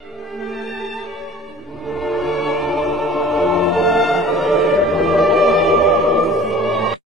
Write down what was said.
you